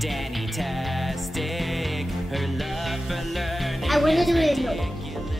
Dani-tastic, her love for learning. I want to do it in the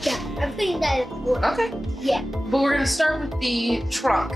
Yeah, I'm putting that in the order. Okay. Yeah. But we're gonna start with the trunk.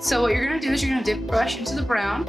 So what you're gonna do is you're gonna dip the brush into the brown,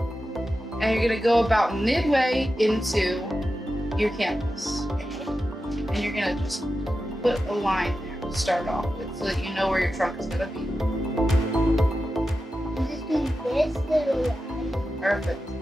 and you're gonna go about midway into your canvas. And you're gonna just put a line there to start off with so that you know where your trunk is gonna be. I'm just doing this little line. Perfect.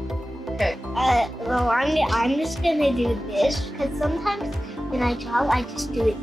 Okay. Uh, well, I'm, I'm just gonna do this because sometimes when I draw, I just do it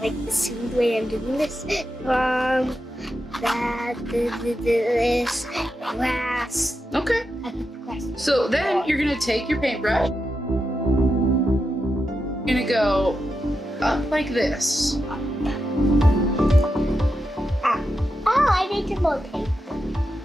like the smooth way I'm doing this. From that, th- th- th- this, grass. Okay. I put the grass. So then you're gonna take your paintbrush. You're gonna go up like this. Oh, I need more paper.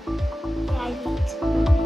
Yeah, I need some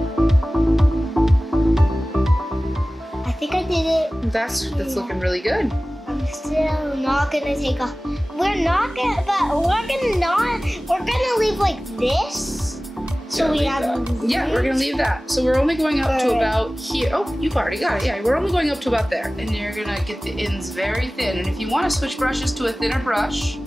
That's that's looking really good. I'm still not gonna take off. We're not gonna, but we're gonna not. We're gonna leave like this. So we have. Yeah, we're gonna leave that. So we're only going up to about here. Oh, you've already got it. Yeah, we're only going up to about there. And you're gonna get the ends very thin. And if you want to switch brushes to a thinner brush,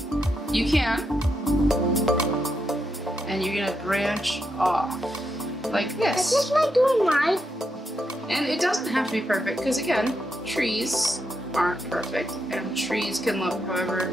you can. And you're gonna branch off like this. I this. just like doing mine. And it doesn't have to be perfect because again, trees aren't perfect and trees can look however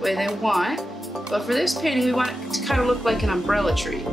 way they want. But for this painting, we want it to kind of look like an umbrella tree.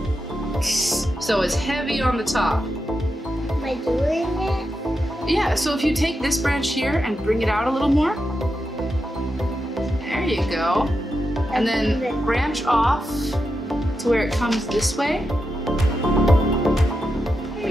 So it's heavy on the top. Am I doing it? Yeah, so if you take this branch here and bring it out a little more. There you go. And then branch off to where it comes this way.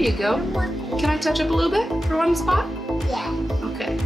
You go. Can I touch up a little bit for one spot? Yeah. Okay.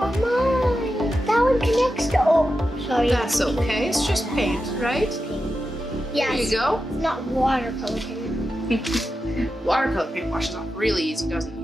Oh my! That one connects to. Oh, sorry. That's okay. It's just paint, right? Yeah. There you go. It's not watercolor. paint. Watercolor paint washes off really easy, doesn't it?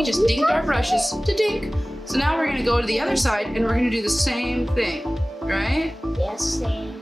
We just Oh, dinked our brushes to dink. So now we're gonna go to the other side and we're gonna do the same thing, right? Yes, same.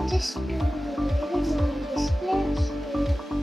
I just do a little more this place.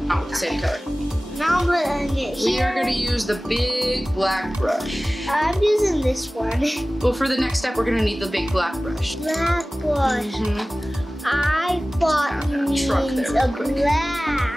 Not with the same color. Oh, now I'm putting it We are gonna use the big black brush. I'm using this one. Well, for the next step, we're gonna need the big black brush. Black brush. Mm-hmm. I thought Have you that truck means a black.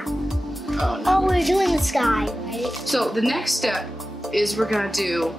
Oh, no. Oh, we're doing the sky, right? So the next step is we're gonna do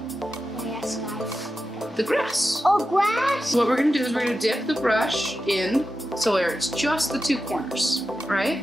the grass. Oh, grass. So what we're gonna do is we're gonna dip the brush in so where it's just the two corners, right?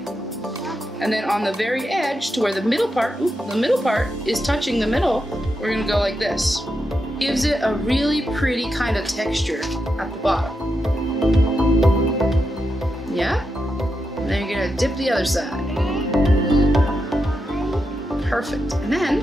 And then on the very edge to where the middle part, ooh, the middle part is touching the middle, we're gonna go like this. Gives it a really pretty kind of texture at the bottom. Yeah? And then you're gonna dip the other side. Perfect. And then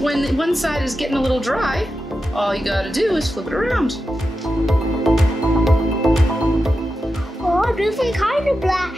when one side is getting a little dry, all you gotta do is flip it around. Oh, different kind of black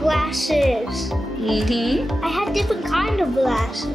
glasses. Mm-hmm. I have different kind of glasses.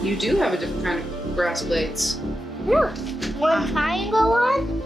You do have a different kind of grass blades. Look, one triangle one.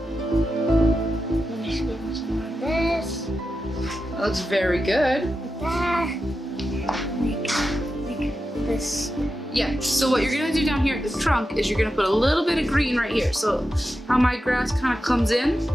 Let me just give some of this. That looks very good. Like that. This. Yeah, so what you're gonna do down here at the trunk is you're gonna put a little bit of green right here. So how my grass kind of comes in,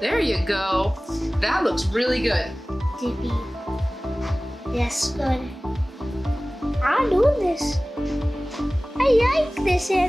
there you go. That looks really good. Dippy. Yes, good. I do this. I like this, Kay.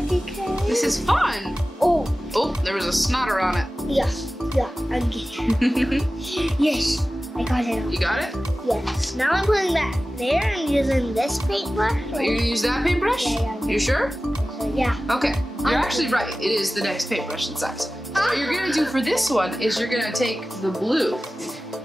This is fun. Oh, Oh, there was a snotter on it. yeah, yeah, I'm getting it. Yes, I got it. you got it? Yes. Now I'm putting that there and using this paintbrush. You're gonna use that paintbrush? Yeah, yeah. You sure? So, yeah. Okay, you're I'm- actually right. It is the next paintbrush in size. So what you're gonna do for this one is you're gonna take the blue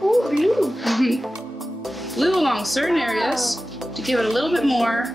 Ooh, blue. Mhm. Glue along certain areas to give it a little bit more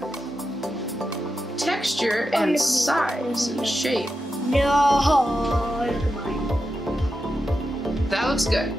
texture and size and shape. No, look at mine. That looks good.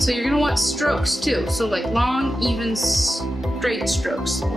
So you're gonna want strokes too. So like long, even, straight strokes. You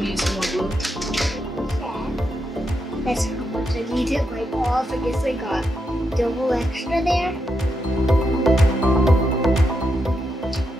need some more blue. That's how much I need it like off. I guess I got double extra there.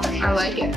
Okay. I like it.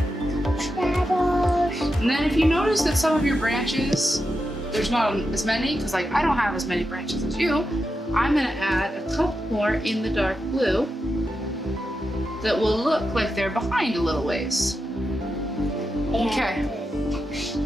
And then if you notice that some of your branches, there's not as many, because like I don't have as many branches as you, I'm gonna add a couple more in the dark blue that will look like they're behind a little ways. Okay.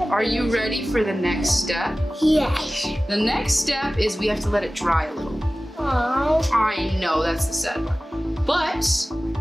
Are you ready for the next step? Yes. The next step is we have to let it dry a little. Oh. I know that's the sad part. But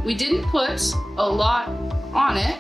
we didn't put a lot on it.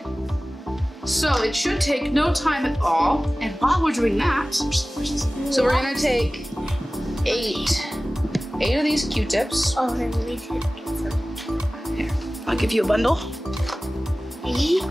So it should take no time at all. And while we're doing that, so we're gonna take eight, eight of these Q-tips. Oh, we did. Here, I'll give you a bundle. Eight.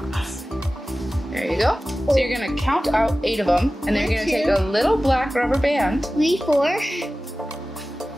There you go. So you're gonna count out eight of them, and then you're gonna take a little black rubber band. Three, four,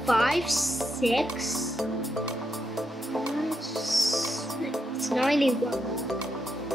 five, six, six, ninety-one.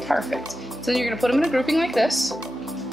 Perfect. So then you're gonna put them in a grouping like this,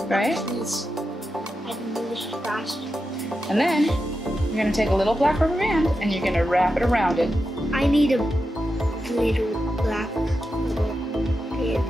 right? Please. I can do this fast. And then you're gonna take a little black rubber band and you're gonna wrap it around it. I need a little black little pin.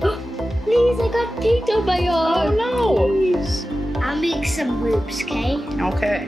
Please, I got paint on my arm. Oh, no! Please. I'll make some loops, okay? Okay.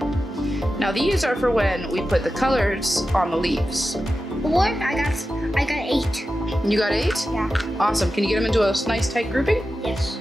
Now these are for when we put the colors on the leaves. Or I got I got eight. You got eight? Yeah. Awesome. Can you get them into a nice tight grouping? Yes.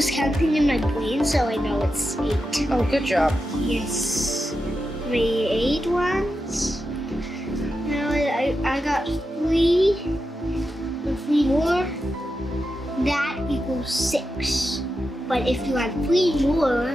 I was counting in my brain, so I know it's eight. Oh, good job. Yes. Three eight ones. Now I, I, got three. Three more. That equals six. But if you add three more,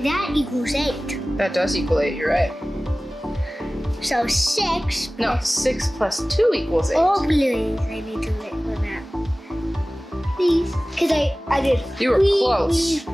that equals eight. That does equal eight, you're right. So six. No, six plus two equals eight. Oh, please. I need to wait for that. Please. Because I, I did. You were close.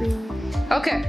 Okay.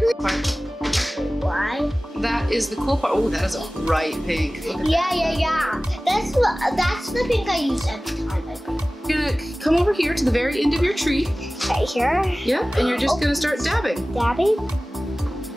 Why? That is the cool part. Oh, that is a bright pink. Look at Yeah, yeah, yeah. That's what. That's the pink I use every time I. You're gonna come over here to the very end of your tree. Right here. Yep, and you're just oh. gonna start dabbing. Dabbing.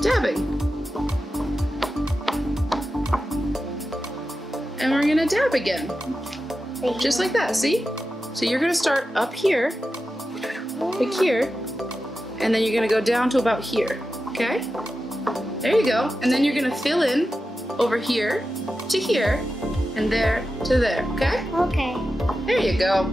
Dabbing. And we're gonna dab again. Right Just like that, see? So you're gonna start up here, like here, and then you're gonna go down to about here, okay? There you go. And then you're gonna fill in over here to here, and there to there, okay? Okay. There you go.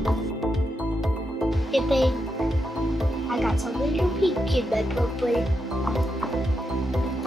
Dipping. I got some little pink in my purple.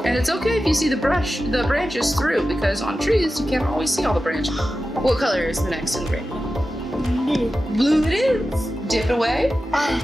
And it's okay if you see the brush, the branches through, because on trees you can't always see all the branches. What color is the next in the rainbow? Blue. Blue it is. Dip it away, Ah,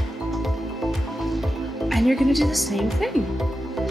and you're gonna do the same thing.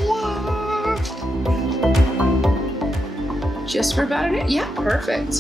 yeah. Just for about an Yeah, perfect.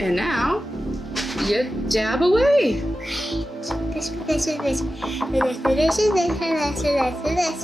And now you dab away.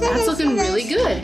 That's looking really good.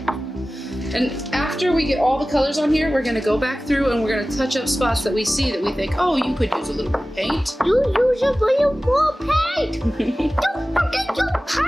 And after we get all the colors on here, we're gonna go back through and we're gonna touch up spots that we see that we think, oh, you could use a little more paint. You use a little more paint.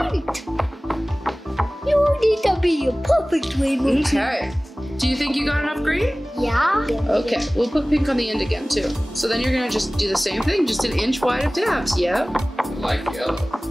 Don't forget your paint. You need to be a perfect rainbow. okay. Do you think you got enough green? Yeah. Okay, we'll put pink on the end again too. So then you're gonna just do the same thing, just an inch wide of dabs. Yep. I like yellow.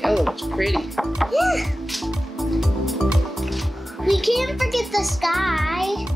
Yellow looks pretty. Yeah. We can't forget the sky.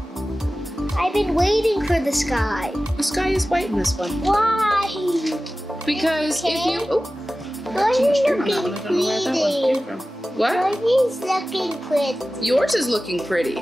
I've been waiting for the sky. The sky is white in this one. Why? Because if you oh, Why too much are you on that one. I don't know where that one looking from. What? Why is looking pretty? Yours is looking pretty.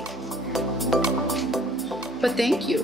But thank you.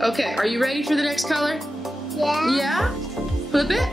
Okay, are you ready for the next color? Yeah. Yeah? Flip it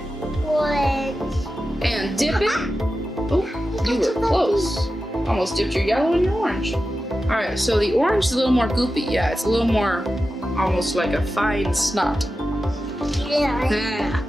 What? and dip it. Oh, you were close. Almost dipped your yellow and your orange. All right, so the orange is a little more goopy. Yeah, it's a little more almost like a fine snot. Yeah.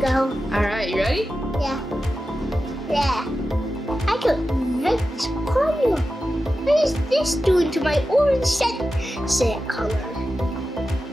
Go. All right, you ready? Yeah. Yeah. I don't like this color. What is this doing to my orange sunset color?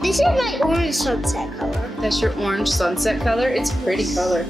This is my orange sunset color. That's your orange sunset color. It's a pretty color.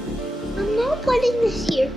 I'm not putting this here.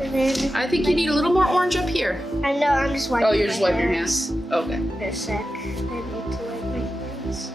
And then I think you need a little more orange up here. I know I'm just wiping. Oh, you're just wiping your hands. Okay. In a sec. I need to wipe my hands.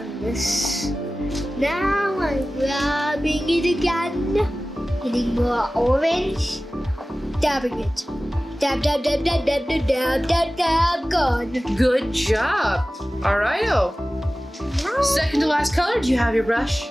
On this. Now I'm grabbing it again. Getting more orange. Dabbing it. Dab, dab, dab, dab, dab, dab, dab, dab, dab, gone. Good job. All righto. Oh. Now, Second to last color. Do you have your brush?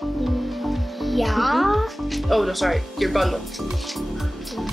yeah. Mm-hmm. Oh no, sorry, your bundle.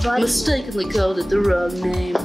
But Mistakenly called it the wrong name.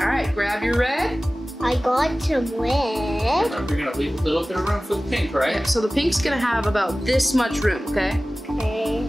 All right, grab your red. I got some red. You're gonna leave a little bit of room for the pink, right? Yeah, so the pink's gonna have about this much room, okay? Okay.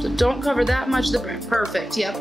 So don't cover that much of the brim. Perfect. Yep.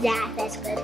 Yeah, that's good.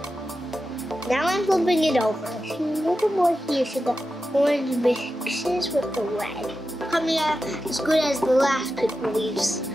Now I'm flipping it over. A little more here so the orange mixes with the red. Coming out as good as the last picture leaves.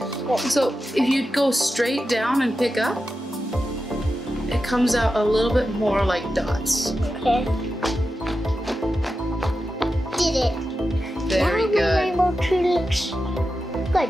So if you go straight down and pick up, it comes out a little bit more like dots. Okay. Did it. Very now the good. rainbow tree looks good.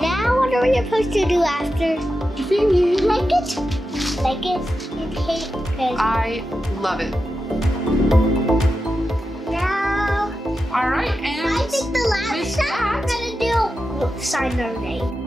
Now what are we supposed to do after? Like it? Like it? Okay. Good. I love it. Now All right, I think the last that- we're gonna do sign our name.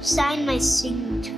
Sign my signature.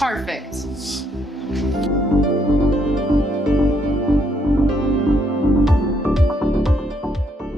perfect.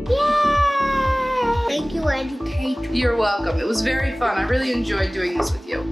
Yay! Thank you, educator. You're welcome. It was very fun. I really enjoyed doing this with you.